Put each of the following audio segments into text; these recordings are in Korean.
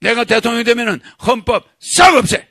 내가 대통령이 되면은 헌법 싹 없애.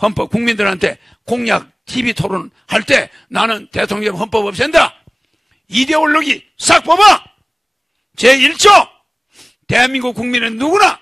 헌법 국민들한테 공약 TV 토론 할 때 나는 대통령 헌법 없앤다. 이데올로기 싹 뽑아! 제1조! 대한민국 국민은 누구나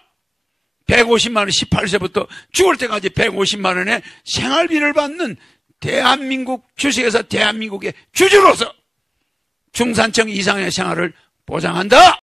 150만 원 18세부터 죽을 때까지 150만 원의 생활비를 받는 대한민국 주식에서 대한민국의 주주로서 중산층 이상의 생활을 보장한다!